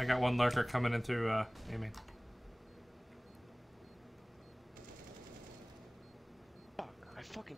I got one lurker coming in through uh, Amy. Fuck, I fucking.